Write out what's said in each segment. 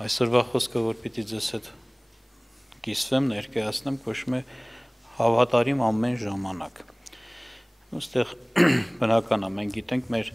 Այսօրվա խոսքը, որ պիտի ձեզ հետ կիսվեմ, ներկայացնեմ, կոչվում է հավատարիմ ամեն ժամանակ։ Ոստեղ բնական է, մենք գիտենք մեր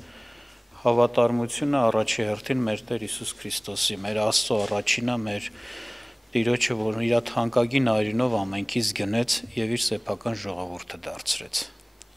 հավատարմությունը առաջի հերթին մեր Տեր Հիսուս Քրիստոսի, մեր Աստծո առաջինը, մեր Տիրոջը, որ իր թանկագին այրինով ամենքից գնեց եւ իր սեփական ժողովուրդը դարձրեց։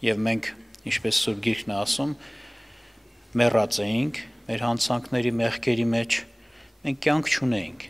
Եվ մենք, ինչպես Սուրբ Գիրքն է ասում, մեռած էինք մեր հանցանքների մեղքերի մեջ, մենք կյանք չունեինք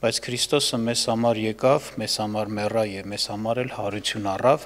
բայց Քրիստոսը մեզ համար եկավ, մեզ համար մեռա եւ մեզ համար էլ հարություն առավ,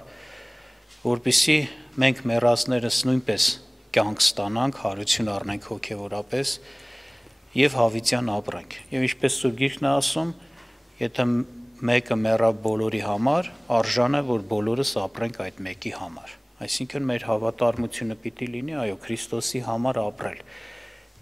որբիսի մենք մեռածներս նույնպես կյանք ստանանք, հարություն առնենք հոգեվորապես եւ հավիտյան ապրենք։ Եվ ինչպես Սուրբ Գիրքն է ասում, եթե մեկը մեռա բոլորի համար, արժան է, որ բոլորս ապրենք այդ մեկի համար։ Այսինքն մեր հավատարմությունը պիտի լինի, այո, Քրիստոսի համար ապրել։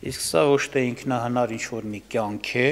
Իսկ սա ոչ թե ինքնահնար ինչ որ մի կյանք է,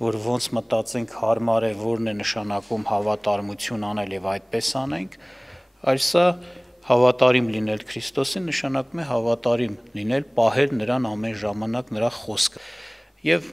որ ոնց մտածենք հարմար է, որն է նշանակում հավատարմություն անել եւ այդպես անենք, այլ սա հավատարիմ լինել Քրիստոսին նշանակում է հավատարիմ լինել, պահել նրան ամեն ժամանակ նրա խոսքը։ Եվ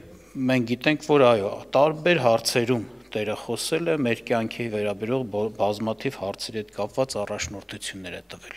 մենք գիտենք, որ այո, տարբեր հարցերում Տերը խոսել է մեր կյանքի վերաբերող բազմաթիվ հարցերի հետ կապված առաջնորդություններ է տվել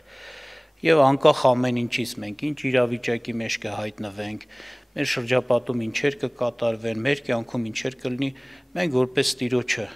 եւ անկախ ամեն ինչից մենք ինչ իրավիճակի մեջ կհայտնվենք, մեր շրջապատում ինչեր կկատարվեն, մեր կյանքում ինչեր կլինի, մենք որպես Տիրոջը,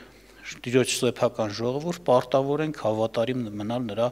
Տիրոջ սեփական ժողովուրդ պարտավոր ենք հավատարիմ մնալ նրա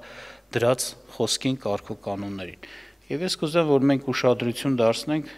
դրած խոսքին, կարգու կանոններին։ Եվ ես կուզեմ, որ մենք ուշադրություն դարձնենք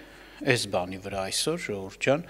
այս բանի վրա այսօր, ժողովուրդ ջան,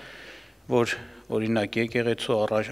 որ օրինակ եկեղեցու առաջ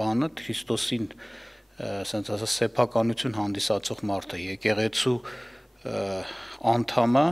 բանը Քրիստոսին ասենց ասած սեփականություն հանդիսացող մարդը եկեղեցու անդամը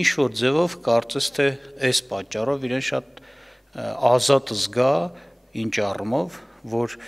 ինչ որ ձևով կարծես թե այս պատճառով իրեն շատ ազատ զգա ինչ առումով, որ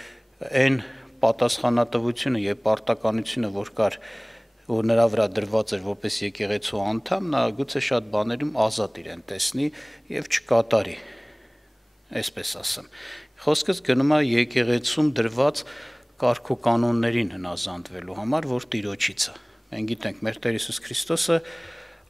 այն պատասխանատվությունը եւ պարտականությունը, որ կար որ նրա վրա դրված էր որպես եկեղեցու անդամ, նա գուցե շատ բաներում ազատ իրեն տեսնի եւ չկատարի այսպես ասեմ։ Խոսքս գնում է եկեղեցում դրված կարգու կանոններին հնազանդվելու համար, որ տիրոջից է։ Մենք գիտենք, մեր Տեր Հիսուս Քրիստոսը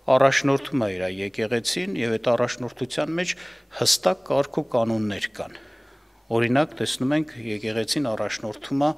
առաջնորդում է իր եկեղեցին եւ այդ առաջնորդության մեջ հստակ կարգ ու կանոններ կան։ Օրինակ տեսնում ենք եկեղեցին առաջնորդում է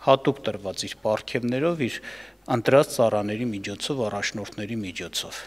հատուկ տրված իր ապարքևներով, իր ընտրած ծառաների միջոցով, առաջնորդների միջոցով։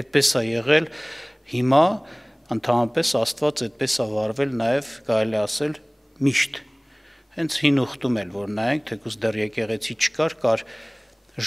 Այդպես է եղել հիմա ընդհանրապես Աստված այդպես է վարվել նաև կարելի ասել միշտ հենց հին ուխտում էլ որ նայենք թեկուզ դեռ եկեղեցի չկար կար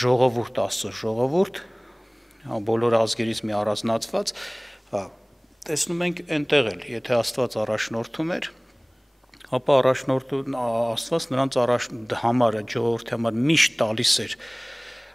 ժողովուրդ Աստծո ժողովուրդ, բոլոր ազգերից մի առանձնացված, հա տեսնում ենք այնտեղ էլ, եթե Աստված առաջնորդում էր, ապա առաջնորդում Աստված նրանց առաջ համարը ժողովրդի համար միշտ տալիս էր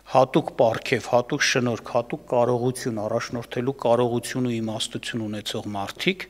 հատուկ պարգև, հատուկ շնորհք, հատուկ կարողություն առաջնորդելու կարողություն ու իմաստություն ունեցող մարդիկ,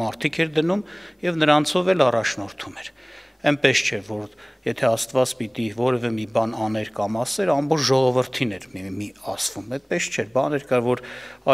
մարդիկ էր դնում եւ նրանցով էլ առաջնորդում էր այնպես չէ որ եթե Աստված պիտի որևէ մի բան աներ կամ ասեր ամբողջ ժողովրդին էր մի, մի ասվում այդպես չէ բաներ կար որ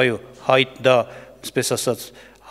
այո հայտ դա այսպես ասած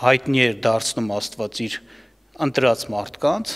հայտնի էր դարձնում Աստված իր ընտրած մարդկանց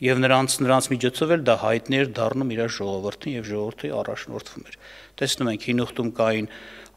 եւ նրանց նրանց միջոցով էլ դա հայտնի էր դառնում իր ժողովրդին եւ ժողովրդի առաջնորդվում էր տեսնում ենք հին ուխտում կային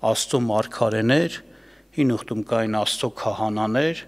Աստծո մարգարեներ հին ուխտում կային Աստծո քահանաներ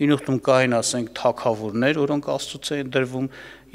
հին ուխտում կային ասենք թակավորներ, որոնք Աստծուց էին դրվում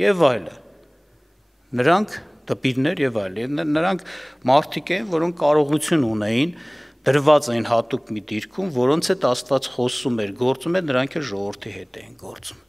եւ այլը։ Նրանք դպիրներ եւ այլն, նրանք մարդիկ են, որոնք կարողություն ունեին դրված էին հատուկ մի դիրքում, որոնց հետ Աստված խոսում էր, գործում էր, նրանք էլ ժողովրդի հետ էին գործում։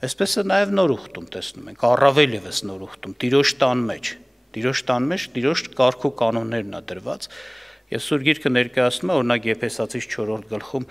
Այսպես է նաև նոր ուխտում տեսնում ենք, առավել եւս նոր ուխտում, Տիրոջ տան մեջ։ Տիրոջ տան մեջ Տիրոջ կարգու կանոններն է դրված, Եվ Սուրբ Գիրքը ներկայացնում է օրինակ Եփեսացիս 4-րդ գլխում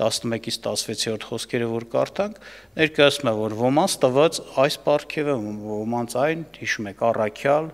11-ից 16-րդ խոսքերը որ կարդանք, ներկայացնում է որ ոմանց տված այս պարգևը, ոմանց այն, հիշում եք, առաքյալ,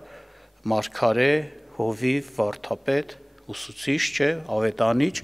մարգարե, հովիվ, վարդապետ, ուսուցիչ, չէ, ավետանիչ,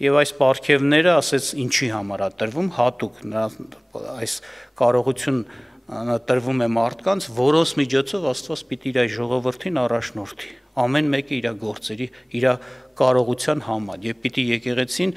եւ այս պարգևները ասեց ինչի համար է տրվում հատուկ այս կարողություն տրվում է մարդկանց, որոնց միջոցով Աստված պիտի իր ժողովրդին առաջնորդի ամեն մեկը իր գործերի, իր կարողության համար եւ պիտի եկեղեցին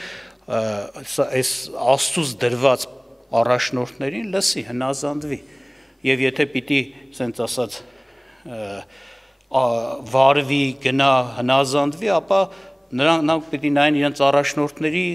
այս աստծուց դրված առաջնորդներին լսի, հնազանդվի։ Եվ եթե պիտի, ասենց ասած, վարվի, գնա, հնազանդվի, ապա նրանք նրանք պիտի նայեն իրենց առաջնորդների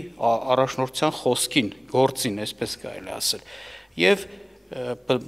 առաջնորդության խոսքին, գործին, այսպես կարելի ասել։ Եվ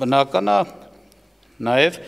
բնականա նաև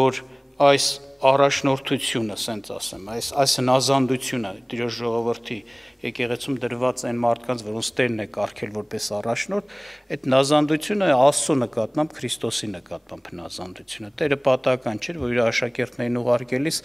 որ այս առաջնորդությունը, ասենց ասեմ, այս այս հնազանդությունը Տիրոջ ժողովրդի եկեղեցում դրված այն մարդկանց, որոնց Տերն է կարգել որպես առաջնորդ, այդ հնազանդությունը Աստծո նկատմամբ Քրիստոսի նկատմամբ հնազանդությունը։ Տերը պատական չէր, որ իր աշակերտներին ուղարկելիս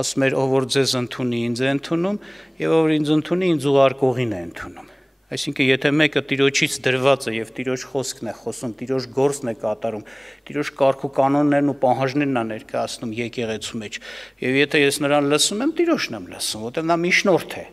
ասում էր, ով որ ձեզ ընդունի, ինձ է ընդունում, եւ ով ինձ ընդունի, ինձ ուղարկողին է ընդունում։ Այսինքն, եթե մեկը Տիրոջից դրված է եւ Տիրոջ խոսքն է խոսում, Տիրոջ գործն է կատարում, Տիրոջ կարգ ու կանոններն ու պահանջներն է ներկայացնում եկեղեցու մեջ, եւ եթե ես նրան լսում եմ, Տիրոջն եմ լսում, որտեղ նա միջնորդ է։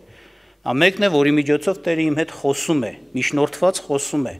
Նա մեկն է, որի միջոցով Տերը իմ հետ խոսում է, միջնորդված խոսում է։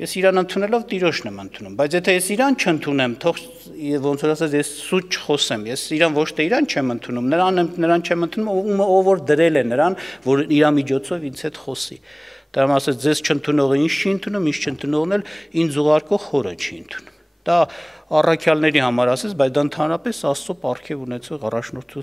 Ես իրան ընդունելով Տիրոջն եմ ընդունում, բայց եթե ես իրան չընդունեմ, թող ոնց որ ասած ես սուտ չխոսեմ, ես իրան ոչ թե իրան չեմ ընդունում, նրան նրան չեմ ընդունում, ով որ դրել է նրան, որ իր միջոցով ինձ հետ խոսի։ Դա ասած ձեզ չընդունողը ինչ չի ընդունում, ինչ չընդունողն էլ ինձ ուղարկող խորը չի ընդունում։ Դա առաքյալների համար ասես, բայց դա ընդհանրապես Աստծո ապարքև ունեցող առաջնորդու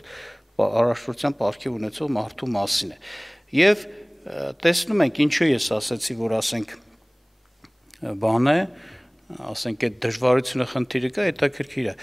առաջնորդության ապարքև ունեցող մարդու մասին է։ Եվ տեսնում ենք ինչու ես ասացի, որ ասենք բան է, ասենք այդ դժվարությունը խնդիրը կա, հետաքրքիր է։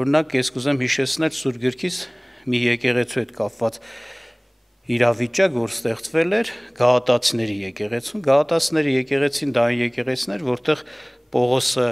Օրինակ ես կուզեմ հիշեցնել Սուրբ Գրքից մի եկեղեցու հետ կապված իրավիճակ, որ ստեղծվել էր Գաղատացիների եկեղեցուն։ Գաղատացիների եկեղեցին դա այն եկեղեցին էր, որտեղ Պողոսը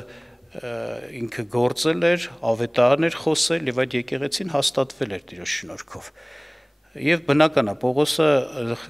ինքը գործել էր, ավետարներ խոսել եւ այդ եկեղեցին հաստատվել էր Տիրոջ շնորհքով։ Եվ բնական է, Պողոսը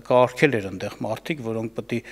կարգել էր այնտեղ մարդիկ, որոնք պետք է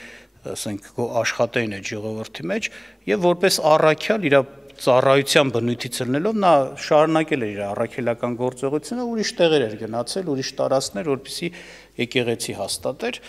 ասենք աշխատեին այդ ժողովրդի մեջ եւ որպես առաքյալ իր ծառայության բնույթից ելնելով նա շարունակել էր իր առաքելական գործողությունը, ուրիշ տեղեր էր գնացել, ուրիշ տարածքներ, որպեսի եկեղեցի հաստատեր,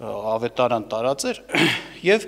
ավետարան տարածեր եւ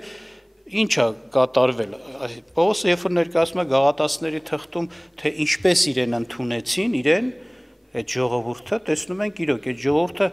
ինչա կատարվել Պողոսը երբ որ ներկայացնում է գաղատասների թղթում թե ինչպես իրեն ընդունեցին իրեն այդ ժողովուրդը տեսնում ենք իրոք այդ ժողովուրդը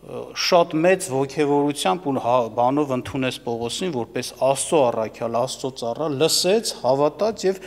շատ մեծ ողջևորությամբ ու հա, բանով ընդունեց Պողոսին որպես Աստծո առաքյալ, Աստծո ծառա, լսեց, հավատաց եւ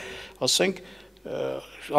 ասենք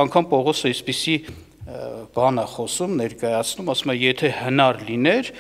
անգամ Պողոսը այսպիսի բան է խոսում, ներկայացնում, ասում է, եթե հնար լիներ,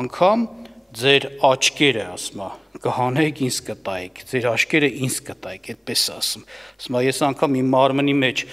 անգամ ձեր աչքերը, ասում է, կհանեիք ինձ կտայիք, ձեր աչքերը ինձ կտայիք, այդպես ասում։ Ասում է, ես անգամ իմ մարմնի մեջ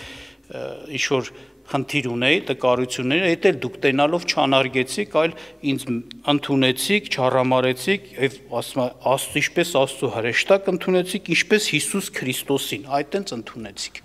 ինչ որ խնդիր ունեի, տկարություններ, այդ էլ դուք տենալով չանարգեցիք, այլ ինձ ընդունեցիք, չառամարեցիք եւ ասում աստծո ինչպես աստծո հրեշտակ ընդունեցիք, ինչպես Հիսուս Քրիստոսին, այդտենց ընդունեցիք։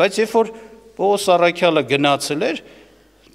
Բայց երբ որ Պողոս Արաքյալը գնացել էր,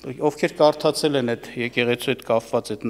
ովքեր կարդացել են այդ եկեղեցու հետ կապված այդ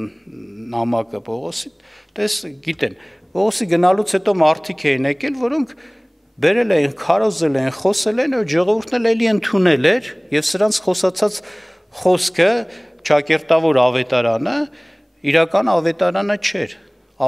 նամակը Պողոսի, տես գիտեն, Պողոսի գնալուց հետո մարդիկ էին եկել, որոնք բերել էին, քարոզել են, խոսել են, ու ժողովուրդն էլ էլի ընդունել էր, եւ սրանց խոսացած խոսքը ճակերտավոր ավետարանը իրական ավետարանը չէր,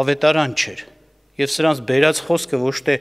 ավետարան չէր։ Եվ սրանց բերած խոսքը ոչ թե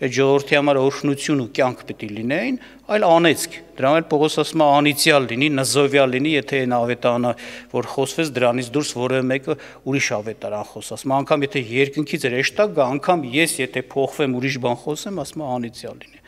այդ ժողովրդի համար օրհնություն ու կյանք պետք է լինեին, այլ անեծք։ Դրան էլ Պողոս ասում է անիցիալ լինի, նզովյալ լինի, եթե այն ավետարանը, որ խոսվեց դրանից դուրս որևէ մեկը ուրիշ ավետարան խոս։ Ասում անգամ եթե երկնքից ռեշտակ գա, անգամ ես եթե փոխվեմ ուրիշ բան խոսեմ, ասում անիցիալ լինի։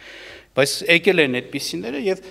Բայց եկել են այդպիսիները եւ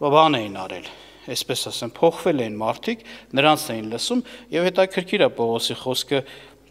բան էին արել այսպես ասեմ, փոխվել են մարդիկ, նրանց էին լսում եւ հետաքրքիր է Պողոսի խոսքը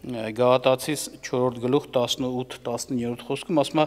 Գաղատացիս 4-րդ գլուխ 18-19-րդ խոսքում ասում է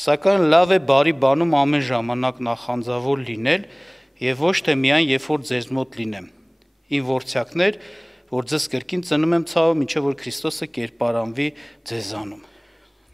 սակայն լավ է բարի բանում ամեն ժամանակ նախանձավոր լինել եւ ոչ թե միայն երբ որ ձեզ մոտ լինեմ։ Իմ ворցյակներ, որ ձեզ կրկին ծնում եմ ցավը, ինչեւ որ Քրիստոսը կերպարանվի ձեզանում։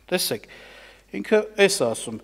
Տեսեք, ինքը էս ասում.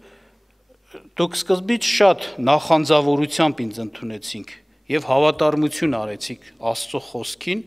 դուք սկզբից շատ նախանձավորությամբ ինձ ընդունեցինք եւ հավատարմություն արեցիք Աստծո խոսքին,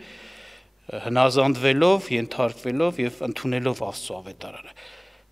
հնազանդվելով, ենթարկվելով եւ ընդունելով Աստծո ավետարանը։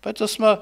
Բայց ասում է,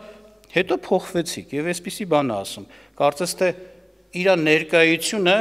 հետո փոխվեցիք եւ այսպիսի բան ասում։ Կարծես թե իր ներկայությունը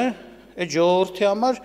այդ ժողովրդի համար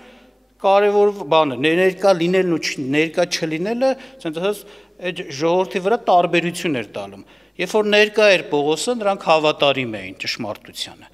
կարևոր բան է, ներկա լինելն ու ներկա չլինելը, ասենք ասած այդ ժողովրդի վրա տարբերություն էր տալում։ Երբ որ ներկա էր Պողոսը, նրանք հավատարիմ էին ճշմարտությանը։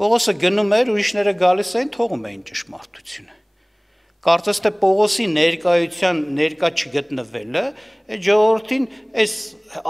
Պողոսը գնում էր, ուրիշները գալիս էին, թողում էին ճշմարտությունը կարծես թե Պողոսի ներկայության ներկա չգտնվելը այդ ժողովրդին այս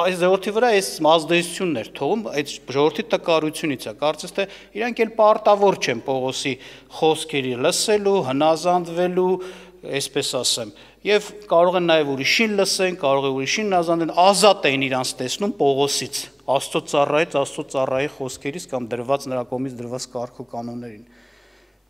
այս ժողովրդի վրա այս ազդեցությունն էր թողում այդ ժողովրդի տկարությունից է կարծես թե իրանք էլ պարտավոր չեն Պողոսի խոսքերի լսելու հնազանդվելու այսպես ասեմ եւ կարող են նաեւ ուրիշին լսեն, կարող է ուրիշին նազանդեն, ազատ էին իրանց տեսնում Պողոսից, Աստծո ծառայից, Աստծո ծառայի խոսքերից կամ դրված նրա կողմից դրված կարգ ու կանոններին։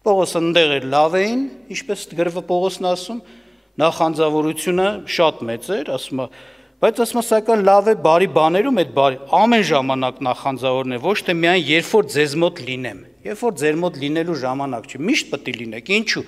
Պողոսը ընդեղ էր լավ էին, ինչպես գրվը Պողոսն ասում, նախանձավորությունը շատ մեծ էր, ասում է, բայց ասում է սակայն լավ է բարի բաներում այդ բարի ամեն ժամանակ նախանձավորն է, ոչ թե միայն երբ որ ձեզ մոտ լինեմ։ Երբ որ ձեր մոտ լինելու ժամանակ չի, միշտ պետք է լինեք։ Ինչու՞։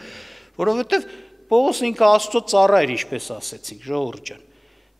Որովհետև Պողոս ինքը Աստծո ծառա էր, ինչպես ասեցինք, ժողովուրդ ջան։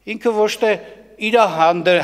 Ինքը ոչ թե իր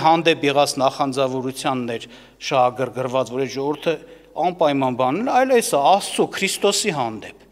հանդեպ եղած նախանձավորությանն էր շահագրգռված, որ այդ ժողովուրդը անպայման բանն, այլ այսա Աստծո Քրիստոսի հանդեպ։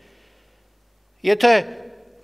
Եթե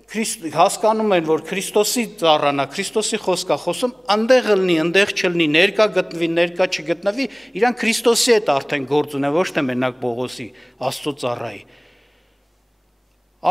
հասկանում են, որ Քրիստոսի ծառանա, Քրիստոսի խոսքա խոսում, անդեղ լինի, անդեղ չլինի, ներկա գտնվի, ներկա չգտնվի, իրան Քրիստոսի հետ արդեն գործ ունեն, ոչ թե մենակ Պողոսի, Աստծո ծառայի։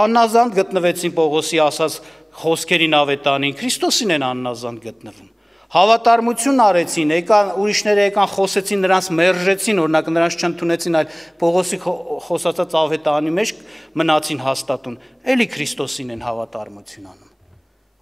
Աննազանդ գտնվեցին Պողոսի ասած խոսքերին ավետանին, Քրիստոսին են աննազանդ գտնվում։ Հավատարմություն արեցին, եկան ուրիշները եկան խոսեցին նրանց մերժեցին, օրինակ նրանց չընդունեցին, այլ Պողոսի խոսածած ավետանի մեջ մնացին հաստատուն։ Էլի Քրիստոսին են հավատարմություն անում։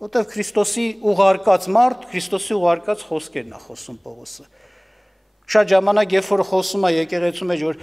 Որտեվ Քրիստոսի ուղարկած մարդ, Քրիստոսի ուղարկած խոսքերն է խոսում Պողոսը։ Շատ ժամանակ երբ որ խոսում է եկեղեցու մեջ, որ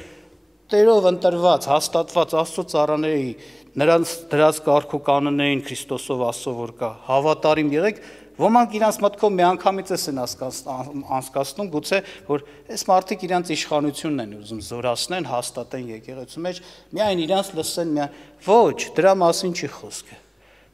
Տերով ընտրված, հաստատված Աստծո ծառաների նրանց դրած կարգ ու կանոններին Քրիստոսով Աստծո որ կա, հավատարիմ եղեք, ոմանք իրանց մտքով միանգամից էս են անցկացնում, գուցե որ այս մարդիկ իրանց իշխանությունն են ուզում զորացնեն, հաստատեն եկեղեցու մեջ, միայն իրանց լսեն, միայն ոչ, դրա մասին չի խոսքը։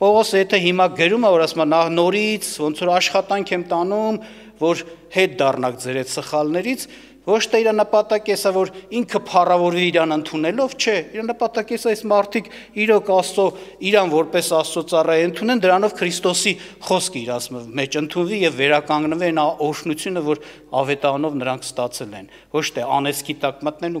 Պողոսը եթե հիմա գրում է, որ ասում է նա նորից ոնց որ աշխատանք եմ տանում, որ հետ դառնաք ձեր այդ սխալներից, Ոչ թե իր նպատակը է, որ ինքը փառավորվի իրան ընդունելով, չէ, իր նպատակը է այս մարդիկ իրոք Աստծո իրան որպես Աստծո ծառայ ընդունեն, դրանով Քրիստոսի խոսքը իրաց մեջ ընդունվի եւ վերականգնվի այն օշնությունը, որ ավետանով նրանք ստացել են։ Ոչ թե անեսքի տակ մտնեն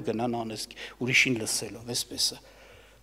ու գնան անեսքի, ուրիշին լսելով, այսպես է։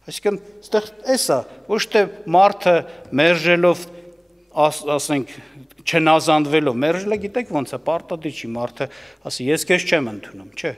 Այսինքն, այստեղ էսա, ոչ թե մարդը մերժելով աս, ասենք չնազանդվելով մերժելը գիտեք ոնց է պարտադիր չի մարդը ասի ես քեզ չեմ ընդունում չէ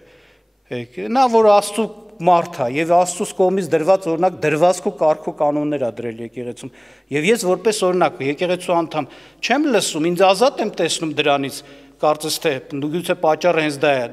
նա որ աստծո մարդ է եւ աստծուց կողմից դրված օրինակ դրվածք ու կարգ ու կանոններ ա դրել եկեղեցում եւ ես որպես օրինակ եկեղեցու անդամ չեմ լսում ինձ ազատ եմ տեսնում դրանից կարծես թե գուցե պատճառը հենց դա է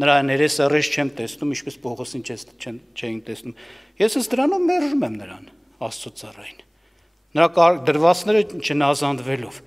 նրա ներեսերես չեմ տեսնում ինչպես Պողոսին չէին տեսնում ես ըստ դրանով մերժում եմ նրան աստծո ծառային նրա դրվածները չնազանդվելով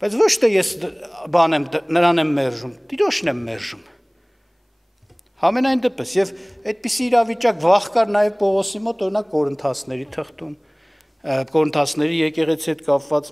Բայց ոչ թե ես բան եմ նրան եմ մերժում, Տիրոջն եմ մերժում։ Համենայն դեպս եւ այդպիսի իրավիճակ վախ կար նաեւ Պողոսի մոտ օրինակ Կորինթասների թղթում, Կորինթասների եկեղեցի հետ կապված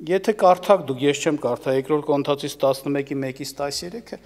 Եթե կարդաք դուք, ես չեմ կարդա, երկրորդ կոնթացից 11-ի 1-ից 13-ը,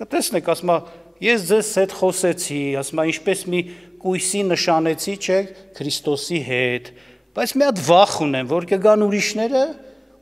կտեսնեք, ասում է, ես ձեզ հետ խոսեցի, ասում է, ինչպես մի կույսի նշանեցի, չէ, Քրիստոսի հետ, բայց մի հատ վախ ունեմ, որ կգան ուրիշները,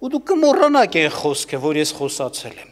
ու դուք կմոռանաք այն խոսքը, որ ես խոսացել եմ։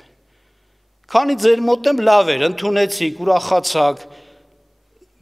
Քանի ձեր մոտեմ լավ էր, ընդունեցիք, ուրախացաք,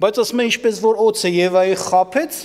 բայց ասում եմ ինչպես որ օծը Եվայի խափեց,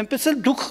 այնպես էլ դուք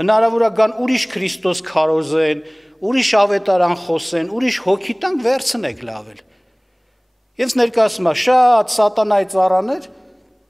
հնարավոր է գան ուրիշ Քրիստոս քարոզեն, ուրիշ ավետարան խոսեն, ուրիշ հոգի տանք վերցնեք լավ էլ։ Ես ներկայացում եմ շատ սատանայի ծառաներ,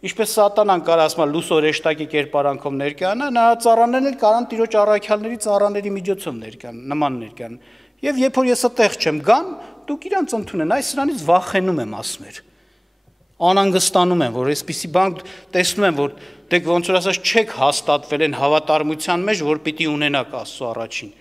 Ինչպես սատանան կար ասма լուսորեշտակի կերպարանքով ներկայանա, նա ծառաներն էլ կարան տիրոջ առաքյալների ծառաների միջոցով ներկան, նման ներկան։ Եվ երբ որ ես այդտեղ չեմ գան, դուք իրանց ընդունեն, այս սրանից վախենում եմ ասում էր։ Անանգստանում եմ, որ այսպիսի բան տեսնում եմ, որ դեք ոնց որ ասած չեք հաստատվել են հավատարմության մեջ, որ պիտի ունենաք Աստծո առաջին։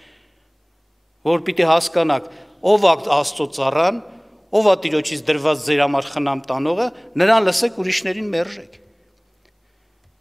Որ պիտի հասկանաք ով Աստծո ծառան, ով է Տիրոջից դրված ձեր համար խնամ տանողը, նրան լսեք ուրիշներին մերժեք։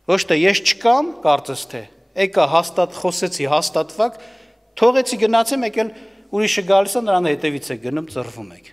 Ոչ թե ես չկամ, կարծես թե, եկա հաստատ խոսեցի, հաստատվակ, թողեցի գնացեմ, եկել ուրիշը գալիս է նրան հետևից է գնում, ծրվում եք։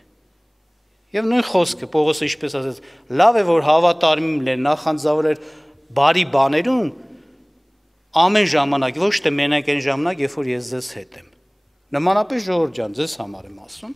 Եվ նույն խոսքը Պողոսը ինչպես ասեց, լավ է որ հավատարիմ լիներ, նախանձավորեր բարի բաներում ամեն ժամանակ, ոչ թե մենակ այն ժամանակ, երբ որ ես ձեզ հետ եմ։ Նմանապես ժողովուրդ ջան, ձեզ համար եմ ասում,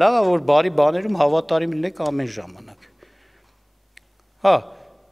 Լավ է որ բարի բաներում հավատարիմ լինեք ամեն ժամանակ։ Հա,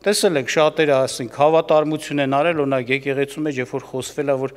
տեսել եք շատերը ասենք հավատարմություն են արել օրինակ եկեղեցու մեջ, երբ որ խոսվել է որ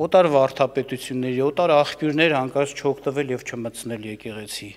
օտար վարդապետությունների, օտար աղբյուրներ հանկարծ չօգտվել եւ չմտցնել եկեղեցի։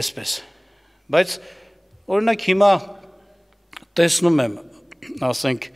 Այսպես։ Բայց օրինակ հիմա տեսնում եմ, ասենք,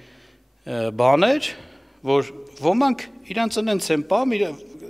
բաներ, որ ոմանք իրանց ընենց են պահում,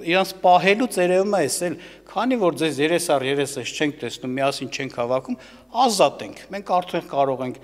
իրանց պահելու ծերևում է էսել, քանի որ ձեզ 30 առ 30 չենք տեսնում, միասին չենք հավաքում, ազատ ենք։ Մենք արդեն կարող ենք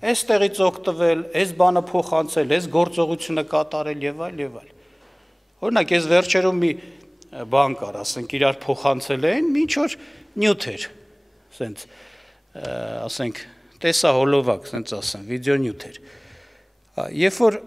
այստեղից օգտվել, այս բանը փոխանցել, այս գործողությունը կատարել եւ այլ եւ այլ։ Օրինակ, ես վերջերում մի բան կար, ասենք իրար փոխանցել էին, ինչ որ նյութ էր, ասենք, ասենք, տեսահոլովակ, ասենք ասեմ, վիդեո նյութ էր։ Երբ որ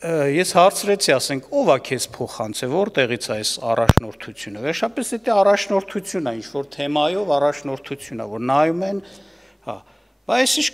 ես հարցրեցի, ասենք, ով է քեզ փոխանցել, որտեղից է այս առաջնորդությունը։ Վերջապես դա առաջնորդություն է, ինչ որ թեմայով առաջնորդություն է, որ նայում են, հա, բայց ինչ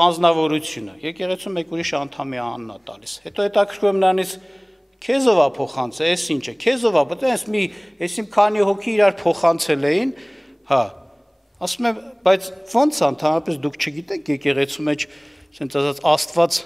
անznավորությունը։ Եկեղեցու մեկ ուրիշ անդամի է տալիս։ Հետո հետաքրքրում նրանից քեզով է փոխանցել, այս ինչ է, քեզով է, բայց մի, այս իմ քանի հոգի իրար փոխանցել էին, հա։ Ասում եմ, բայց ո՞նց է, ընդհանրապես դուք չգիտեք եկեղեցու մեջ, ասենց ասած Աստված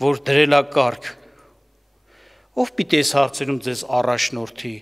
որ դրելա կարգ ով պիտի այս հարցերում ձեզ առաջնորդի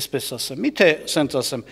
այսպես ասեմ միթե ասենց ասեմ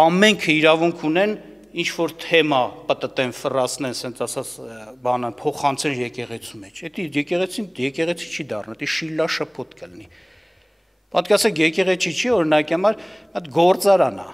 ամենքը իրավունք ունեն ինչ որ թեմա պատտեն ֆրասնեն ասենց ասած բանը փոխանցեն եկեղեցու մեջ դա եկեղեցին եկեղեցի չի դառնա դա շիլա շփոթ կլինի պատկասեք եկեղեցի չի օրինակ համար այդ գործարան է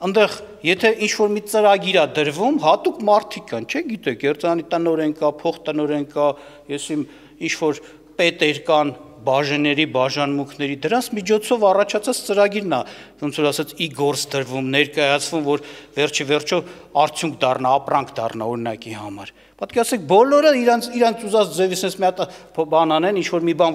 Այնտեղ եթե ինչ որ մի ծրագիր է դրվում, հատուկ մարդիկ կան, չէ՞ գիտեք, երցանի տնորեն կա, փող տնորեն կա, ես իմ ինչ որ պետեր կան, բաժաների, բաժանմունքների դրանց միջոցով առաջացած ծրագիրն է, ոնց որ ասած ի գործ դրվում, ներկայացվում, որ վերջի վերջո արդյունք դառնա, ապրանք դառնա օրինակի համար։ Պատկերացեք, բոլորը իրանց իրանց ուզած ձևից էս մի հատ բան անեն, ինչ որ մի բան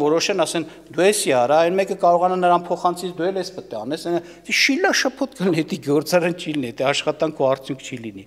որոշեն, ասեն դու էսի արա, այն մեկը կարողանա նրան փոխանցից դու ես պետք է անես, այն շիլա շփոթ կլինի, դի գործարան չի լինի, դե աշխատանք ու արդյունք չի լինի։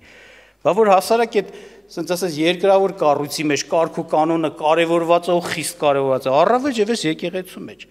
Բա որ հասարակ այդ ասենց ասես երկրավոր կառույցի մեջ կարգ ու կանոնը կարևորված է ու խիստ կարևորված է, առավել եւս եկեղեցու մեջ։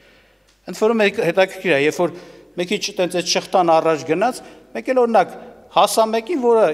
Ընդ որում հետաքրքիր է, երբ որ մի քիչ տենց այդ շղթան առաջ գնաց, մեկ էլ օրինակ հասա մեկին, որը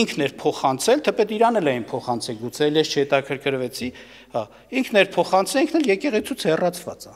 ինքն էր փոխանցել, թեպետ իրան էլ էին փոխանցել, գուցե էլ ես չհետաքրքրվեցի, հա, ինքն էր փոխանցել, ինքն էլ եկեղեցուց հեռացված է։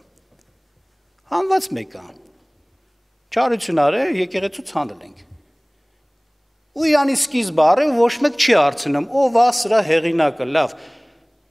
Հանված մեկը։ Չարություն արել, եկեղեցուց հանել ենք։ Ու իրանի սկիզբ առը ոչ մեկ չի հարցնում, ով է սրա հեղինակը, լավ։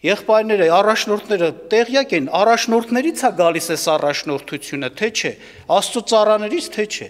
Եղբայրները, առաջնորդները տեղյակ են, առաջնորդներից է գալիս այս առաջնորդությունը, թե չէ, Աստծո ծառաներից թե չէ։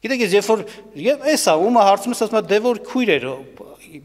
Գիտեք, ես երբ որ եւ էսա ումը հարցում ես, ասում եմ, դե որ քույր էր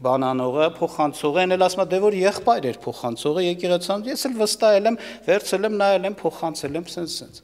բանանողը, փոխանցողը, այն էլ ասում եմ, դե որ եղբայր էր փոխանցողը, եկեղեցան, ես էլ վստահել եմ, վերցել եմ, նայել եմ, փոխանցել եմ, սենց սենց։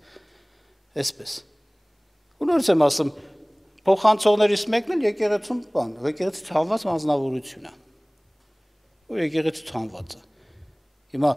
Այսպես։ Ու նորից եմ ասում, Փոխանցողներից մեկն էլ եկեղեցում բան, եկեղեցից հանված անznավորություն է։ Ու եկեղեցից հանված է։ Հիմա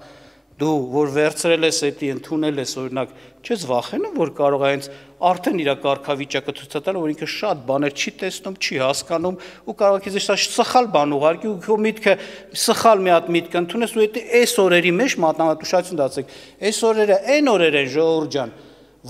դու որ վերցրել ես էդի ընդունել ես օրինակ չես վախենում որ կարող է հենց արդեն իր կարգավիճակը ցույց տալ որ ինքը շատ բաներ չի տեսնում, չի հասկանում ու կարող է քեզ սա սխալ բան ուղարկի ու քո միտքը սխալ մի հատ միտք ընդունես ու դա այս օրերի մեջ մատնատուշացություն դասեք։ Այս օրերը այն օրեր են ժողովուրդ ջան,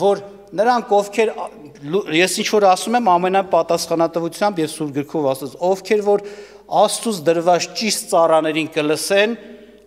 որ նրանք ովքեր ես ինչ որ ասում եմ ամենապատասխանատվությամբ եւ սուր գրքով ասած ովքեր որ Աստծուց դրված ճիշտ ծառաներին կլսեն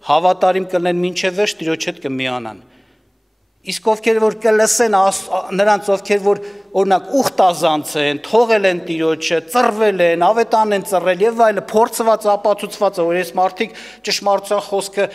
հավատարիմ կլինեն մինչև վերջ Տիրոջ հետ կմիանան իսկ ովքեր որ կլսեն նրանց ովքեր որ օրինակ ուխտազանց են, թողել են Տիրոջը, ծռվել են, ավետան են ծռել եւ այլը, փորձված, ապացուցված է, որ այս մարդիկ ճշմարտության խոսքը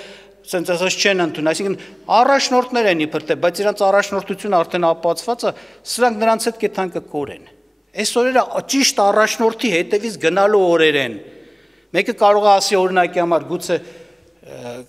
սենց ասած չեն ընդուն, այսինքն առաջնորդներ են իբր թե, բայց իրանց առաջնորդությունը արդեն ապացված է, սրանք նրանց հետ կեթան կկորեն։ Այս օրերը ճիշտ առաջնորդի հետևից գնալու օրեր են։ Մեկը կարող է ասի օրինակի համար գուցե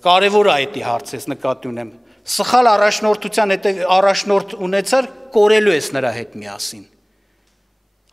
կարևոր է այդ հարցես նկատի ունեմ։ Սխալ առաջնորդության հետև առաջնորդ ունեցար կորելու ես նրա հետ միասին։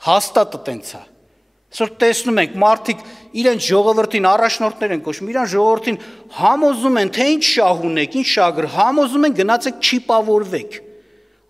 Հաստատը տենց է։ Այսօր տեսնում ենք մարդիկ իրենց ժողովրդին առաջնորդներ են կոչում, իրան ժողովրդին համոզում են, թե ինչ շահ ունեք, ինչ շագր, համոզում են գնացեք չիպավորվեք։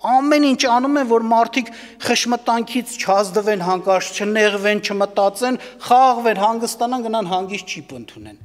Ամեն ինչ անում են, որ մարդիկ խշմտանքից չազդվեն, հանկարծ չնեղվեն, չմտածեն, խաղաղվեն, հանգստանան, գնան հանգիստ չիպ ընդունեն։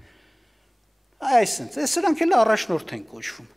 Այսինքն, այս սրանք էլ առաջնորդ են կոչվում։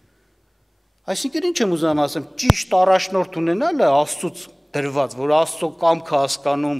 Այսինքն ինչ եմ ուզում ասեմ, ճիշտ առաջնորդ ունենալը Աստծոց դրված, որ Աստծո կամքը հասկանում,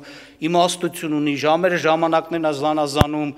իմաստություն ունի, ժամերը ժամանակներն ազանազանում,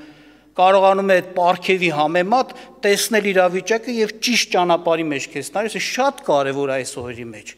կարողանում է այդ պարքևի համեմատ տեսնել իրավիճակը եւ ճիշտ ճանապարհի մեջ քեզ տալ, դա շատ կարեւոր է այս օրերի մեջ։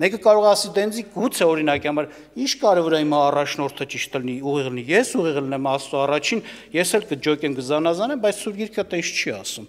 Մեկը կարող ասի դենձի գուցե օրինակի համար ինչ կարևոր է իմ առաջնորդը ճիշտ լինի, ուղիղ լինի։ Ես ուղիղ լինեմ Աստծո առաջին, ես էլ կջոկեմ կզանազանեմ, բայց Սուրբ Գիրքը ինչ չի ասում։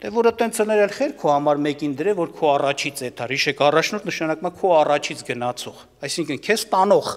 Դե որը տենց ներել խեր քո համար մեկին դրե, որ քո առաջից էթար, իշեք առաջնորդ նշանակում է քո առաջից գնացող, այսինքն քեզ տանող։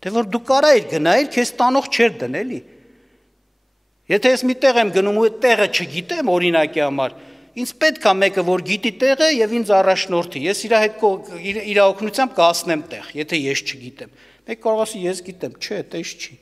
Դե որ դու կարայիր գնայիր, քեզ տանող չեր դնելի։ Եթե ես մի տեղ եմ գնում ու այդ տեղը չգիտեմ օրինակի համար, ինձ պետք է մեկը, որ գիտի տեղը եւ ինձ առաջնորդի։ Ես իր հետ իր, օգնությամբ կհասնեմ տեղ, եթե ես չգիտեմ։ Մեկ կարող ասի ես գիտեմ, չէ, տես չի։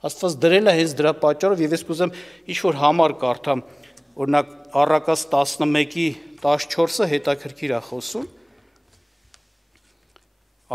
Աստված դրել է հենց դրա պատճառով եւ ես կուզեմ ինչ որ համար կարդամ, օրինակ առակաս 11-ի 14-ը հետաքրքիր է խոսում։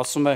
Ասում է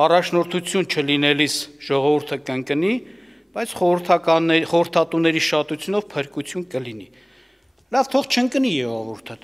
առաջնորդություն չլինելիս ժողովուրդը կընկնի, բայց խորհրդականների խորհրդատուների շատությունով փրկություն կլինի։ Լավ, թող չընկնի Եհովուրդը։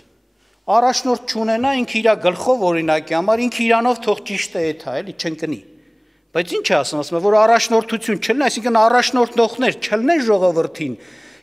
Առաջնորդ չունենա ինքը իր գլխով օրինակի համար ինքը իրանով թող ճիշտ է դա, էլի չընկնի։ Բայց ինչ է ասում, ասում է, որ առաջնորդություն չլինի, այսինքն առաջնորդողներ չլինեն ժողովրդին։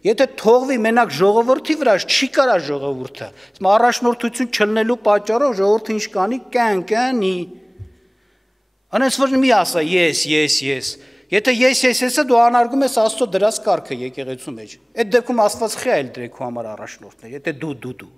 Եթե թողվի մենակ ժողովրդի վրա, չի կարա ժողովուրդը։ Ասում առաջնորդություն չլինելու պատճառով ժողովուրդը ինչ կանի, կան կանի։ Անես որ մի ասա, ես, ես, ես։ Եթե ես ես եսը դու անարգում ես Աստծո դրած կարգը եկեղեցու մեջ։ Այդ դեպքում Աստված խի այլ դրեք ու համար առաջնորդներ, եթե դու դու դու։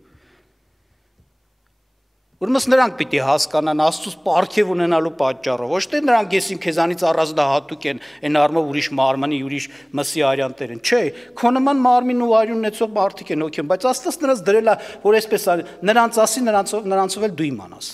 Ուրեմն նրանք պիտի հասկանան Աստծուց ապարքև ունենալու պատճառը, ոչ թե նրանք ես իմ քեզանից առանձնահատուկ են, այն առումով ուրիշ մարմնի, ուրիշ մսի արյանտեր են։ Չէ, քո նման մարմին ու արյուն ունեցող մարդիկ են օքեն, բայց Աստված նրանց դրել է, որ այսպես նրանց ասի, նրանցով նրանցով էլ դու իմանաս։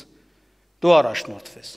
Դու առաջնորդվես։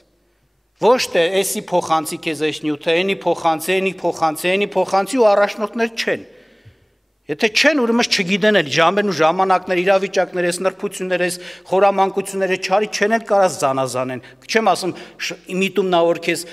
Ոչ թե էսի փոխանցի քեզ այս նյութը, այնի փոխանցի, այնի փոխանցի, այնի փոխանցի ու առաջնորդներ չեն։ Եթե չեն, ուրեմն չգիտեն էլ ժամերն ու ժամանակներ, իրավիճակներ, այս նրբություններ, այս խորամանկությունները չարի չեն էլ կարած զանազանեն։ Չեմ ասում միտումնա որ քեզ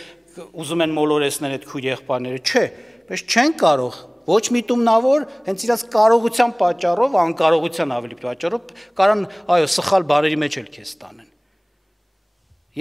ուզում են մոլորեսնել այդ քույր եղբայրները, չէ, բայց չեն կարող ոչ միտումնավոր, հենց իրաց կարողության պատճառով, անկարողության ավելի պատճառով կարան, այո, սխալ բարերի մեջ էլ քեզ տանեն։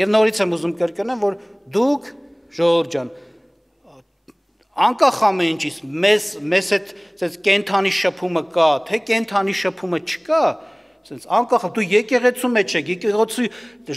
Եվ նորից եմ ուզում կրկնեմ, որ դուք ժողովուրդ ջան, անկախ ամեն ինչից մեզ մեզ այդ ասես կենթանի շփումը կա, թե կենթանի շփումը չկա, ասես անկախ դու եկեղեցու մեջ ես, եկեղեցու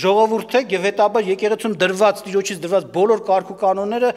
ժողովուրդ եք եւ հետաբար եկեղեցուն դրված, Տիրոջից դրված բոլոր կարգ ու կանոնները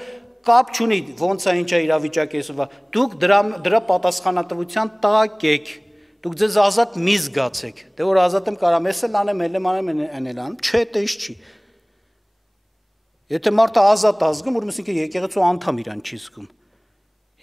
կապ չունի ոնց է ինչա իրավիճակը այսօր։ Դուք դրա դրա պատասխանատվության տակ եք։ Դուք ձեզ ազատ մի զգացեք։ Դե որ ազատ եմ կարամ ես էլ անեմ, ելեմ անեմ, անել ան։ Չէ, տես չի։ Եթե մարդը ազատ ազգում, ուրեմն ինքը եկեղեցու անդամ իրան չի զգում։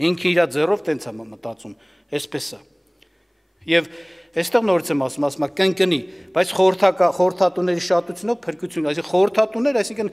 Ինքը իր ձեռով տենց է մտածում, այսպես է։ Եվ այստեղ նորից եմ ասում, ասում եմ կնկնի, բայց խորհրդակա խորհրդատուների շատությունով փրկություն, այսինքն խորհրդատուներ, այսինքն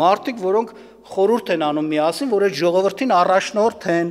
մարդիկ, որոնք խորհուրդ են անում միասին, որ այդ ժողովրդին առաջնորդ են։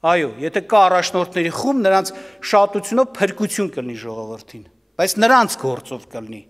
Այո, եթե կա առաջնորդների խումբ, նրանց շատությունով փրկություն կլինի ժողովրդին, բայց նրանց գործով կլինի։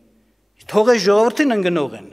Թող է ժողովրդին ընկնող են։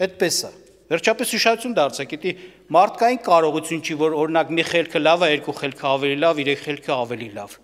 Այդպես է։ Վերջապես հիշեցություն դարձեք, դի մարդկային կարողություն չի, որ օրինակ մի խելքը լավ է, երկու խելքը ավելի լավ, երեք խելքը ավելի լավ։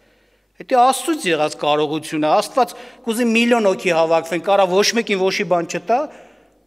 Դա Աստծուց եղած կարողություն է։ Աստված կուզի միլիոն հոգի հավաքվեն, կարա ոչ մեկին ոչի բան չտա,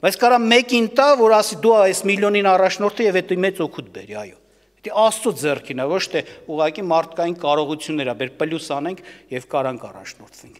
բայց կարա մեկին տա, որ ասի դու այս միլիոնին առաջնորդը եւ այդ մեծ օգուտ բերի, այո։ Դա Աստծո ձեռքին է, ոչ թե ուղակի մարդկային կարողություններ է, բեր պլյուս անենք եւ կարանք առաջնորդվենք։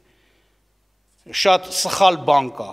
Շատ սխալ բան կա,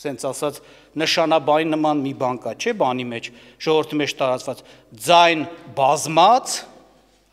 սենց ասած նշանաբանի նման մի բան կա, չէ, բանի մեջ, ժողովրդի մեջ տարածված ձայն բազմած,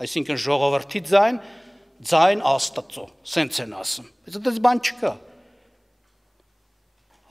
այսինքն ժողովրդի ձայն, ձայն Աստծո, սենց են ասում։ Բայց այդպես բան չկա։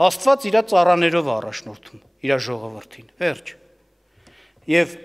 Աստված իր ծառաներով առաջնորդում իր ժողովրդին։ Վերջ։ Եվ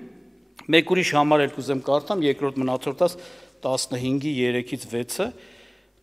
մեկ ուրիշ համար էլ կուզեմ կարդամ երկրորդ մնացորդած 15-ի 3-ից 6-ը։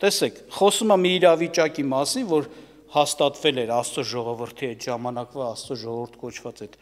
Տեսեք, խոսում է մի իրավիճակի մասին, որ հաստատվել էր Աստծո ժողովրդի այդ ժամանակվա Աստծո ժողովուրդ կոչված այդ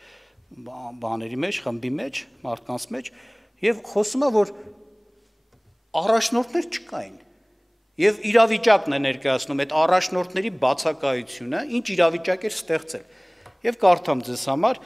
բաների մեջ, խմբի մեջ, մարդկանց մեջ եւ խոսում է որ առաջնորդներ չկային։ Եվ իրավիճակն է ներկայացնում այդ առաջնորդների բացակայությունը, ինչ իրավիճակ էր ստեղծել։ Եվ կարդամ ձեզ համար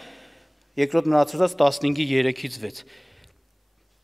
երկրորդ մնացած 15-ի 3-ից 6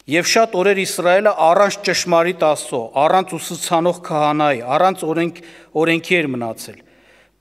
Եվ շատ օրեր Իսրայելը առանց ճշմարիտ Աստծո, առանց ուսուցանող քահանայի, առանց օրենք օրենքի էր մնացել։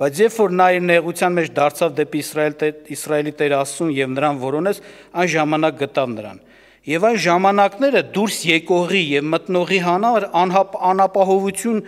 Բայց երբ որ նա իր նեղության մեջ դարձավ դեպի Իսրայել Իսրայելի Տեր Աստծուն եւ նրան որոնեց, այն ժամանակ գտավ նրան։ Եվ այն ժամանակները դուրս եկողի եւ մտնողի հանար անհապ անապահովություն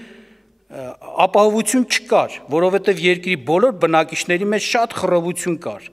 ապահովություն չկար, որովհետեւ երկրի բոլոր բնակիչների մեջ շատ խռովություն կար։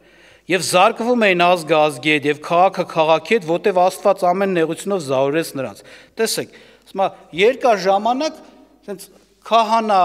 եւ զարկվում էին ազգը ազգի հետ եւ քաղաքը քաղաքի հետ, որտեվ Աստված ամեն նեղությունով զաուրեց նրանց։ Տեսեք, ասма երկար ժամանակ ասենց քահանա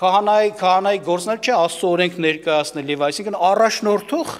քահանայի քահանայի գործներ չէ Աստծո օրենք ներկայացնել եւ այսինքն առաջնորդող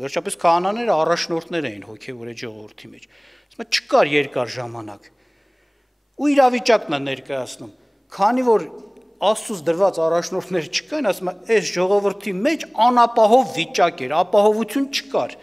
վերջապես քահանաները առաջնորդներ էին հոգեվոր ժողովրդի մեջ։ Ասма չկար երկար ժամանակ։ Ու իրավիճակն է ներկայացնում։ Քանի որ Աստծուց դրված առաջնորդներ չկային, ասում եմ, այս ժողովրդի մեջ անապահով վիճակ էր, ապահովություն չկար։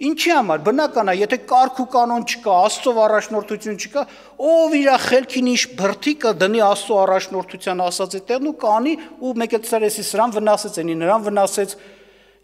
Ինչի համար? Բնական է, եթե կարգ ու կանոն չկա, Աստծո առաջնորդություն չկա, ով իր խելքին ինչ բրթիկը դնի Աստծո առաջնորդության ասած է տեղն ու կանի ու մեկ էլ ցարեսի սրան վնասեց, այնի նրան վնասեց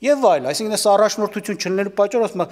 եւ այլ, այսինքն այս առաջնորդություն չլինելու պատճառով ասում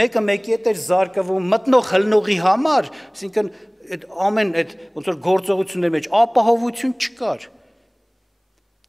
մեկը մեկի հետ էր զարկվում մտնող հլնողի համար, այսինքն այդ ամեն այդ ոնց որ գործողությունների մեջ ապահովություն չկար։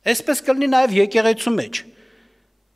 Այսպես կլինի նաև եկեղեցու մեջ։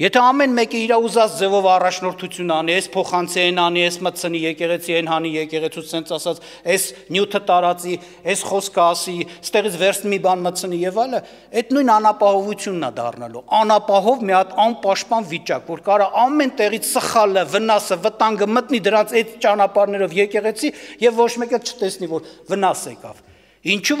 Եթե ամեն մեկը իր ուզած ձևով առաջնորդություն անի, այս փոխանցի են անի, այս մտցնի եկեղեցի են հանի եկեղեցու sense ասած, այս նյութը տարածի, այս խոսքը ասի, ստեղից վերցնի մի բան մտցնի եւ այլը, այդ նույն անապահովությունն է դառնալու։ Անապահով մի հատ անպաշտպան վիճակ, որ կարա ամեն տեղից սխալը, վնասը, վտանգը մտնի դրանց այդ ճանապարհներով եկեղեցի եւ ոչ մեկը չտեսնի, որ վնաս եկավ։ Ինչու՞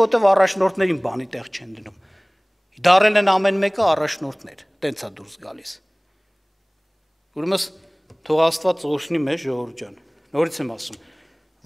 որտեվ առաջնորդներին բանի տեղ չեն դնում Դարել են ամեն մեկը առաջնորդներ, տենց է դուրս գալիս։ Ուրեմն թող Աստված օշնի մեր ժողովուրդ ջան։ Նորից եմ ասում,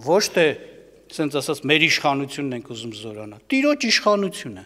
ոչ թե ասենց ասած մեր իշխանությունն ենք ուզում զորանալ։ Տիրոջ իշխանությունը։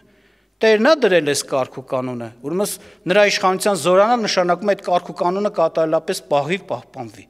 Տերն է դրել այս կարգ ու կանոնը։ Ուրեմն նրա իշխանության զորանալ նշանակում է այդ կարգ ու կանոնը կատարելապես պահվի, պահպանվի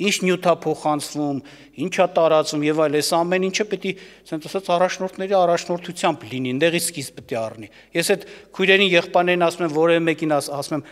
ինչ նյութա փոխանցվում, ինչա տարածում եւ այլ, այս ամեն ինչը պետք է, ասենք ասած առաջնորդների առաջնորդությամբ լինի, ընդեղից սկիզբ պետք է առնի։ Ես այդ քույրերին եղբայրներին ասում եմ, որևէ մեկին ասում եմ,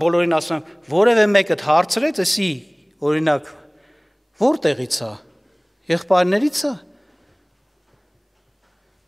բոլորին ասում եմ, որևէ մեկը հարցրեց, էսի օրինակ որտեղից է։ Եղբայրներից է։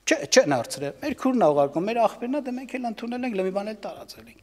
Չէ, չեն հարցրել։ Մեր քուրն է ուղարկում, մեր աղբերն է, դե մենք էլ ընդունել ենք, լեմի բան էլ տարածել ենք։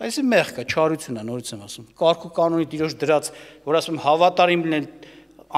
Այսի մեղք է, չարություն է, նորից եմ ասում։ Կարգ ու կանոնի տիրոջ դրած, որ ասում հավատարիմ լինել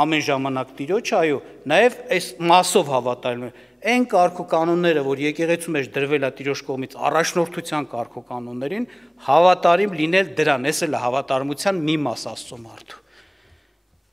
ամեն ժամանակ տիրոջ, այո, նաև այս մասով հավատարիմ է։ Այն կարգ ու կանոնները, որ եկեղեցու մեջ դրվել է տիրոջ կողմից առաջնորդության կարգ ու կանոններին, հավատարիմ լինել դրան, էս էլ հավատարմության մի մաս Աստծո մարդու։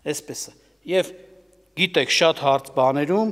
Այսպես է։ Եվ գիտեք, շատ հարց բաներում,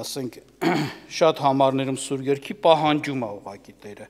ասենք, շատ համարներում սուրգերքի պահանջում է ուղակի Տերը,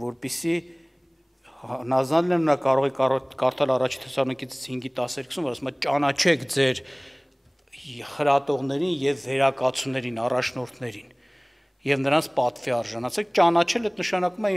որpիսի հնազանդն նա կարող է կարդալ առաջի Թեսալոնիկից 5-ի 12-ում, որ ասում է ճանաչեք ձեր խրատողներին եւ վերակացուներին, առաջնորդներին եւ նրանց պատվի արժանացեք։ Ճանաչել այդ նշանակում է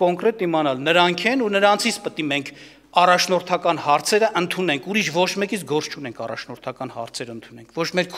կոնկրետ իմանալ. Նրանք են ու նրանցից պետք է մենք առաջնորդական հարցերը ընդունենք, ուրիշ ոչ մեկից գործ չունենք առաջնորդական հարցեր ընդունենք։ Ոչ մեր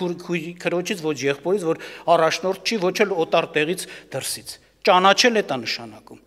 քրոջից, ոչ եղբորից, որ առաջնորդ չի, ոչ էլ օտար տեղից դրսից։ Ճանաչել է դա նշանակում։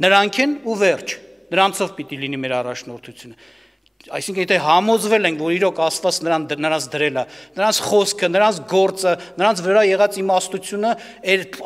Նրանք են ու վերջ նրանցով պիտի լինի մեր առաջնորդությունը։ Այսինքն եթե համոզվել ենք, որ իրոք Աստված նրան նրանց դրել է, նրանց խոսքը, նրանց գործը, նրանց վրա եղած իմաստությունը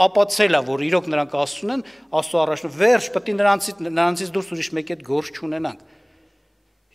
ապացել է, որ իրոք նրանք Աստծուն են, Աստծո առաջնորդ վերջ պետք է նրանցից նրանցից դուրս ուրիշ մեկի հետ գործ չունենանք։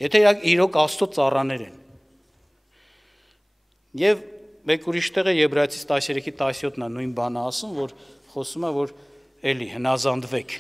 Եթե իրոք Աստծո ծառաներ են։ Եվ մեկ ուրիշ տեղը Եբրայեցիս 13-ի 17-ն է նույն բանը ասում, որ խոսում է, որ էլի հնազանդվեք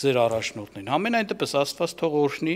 ձեր առաջնորդներին։ Ամենայն դեպս Աստված թող օրհնի,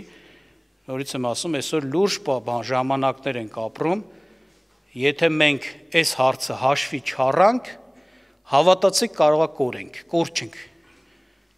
նորից եմ ասում, այսօր լուրջ բան ժամանակներ ենք ապրում, եթե մենք այս հարցը հաշվի չառանք, հավատացեք կարողա կորենք, կորչենք,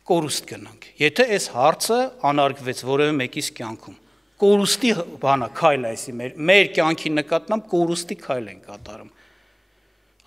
կորուստ գնանք։ Եթե այս հարցը անարգվեց որևէ մեկիս կյանքում, կորուստի բանա քայլ այսի մեր մեր կյանքի նկատմամբ կորուստի քայլ են կատարում։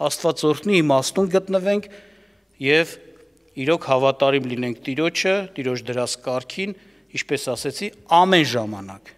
Աստված օրհնի իմաստուն գտնվենք եւ իրոք հավատարիմ լինենք Տիրոջը, Տիրոջ դրած կարգին, ինչպես ասեցի, ամեն ժամանակ։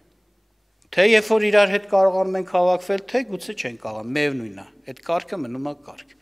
Թե երբ որ իրար հետ կարողանում ենք հավաքվել, թե գուցե չենք կարող, միևնույնն է։ Այդ կարգը մնում է կարգ։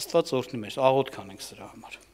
Աստված օրհնի մեզ, աղոթ կանենք սրա համար։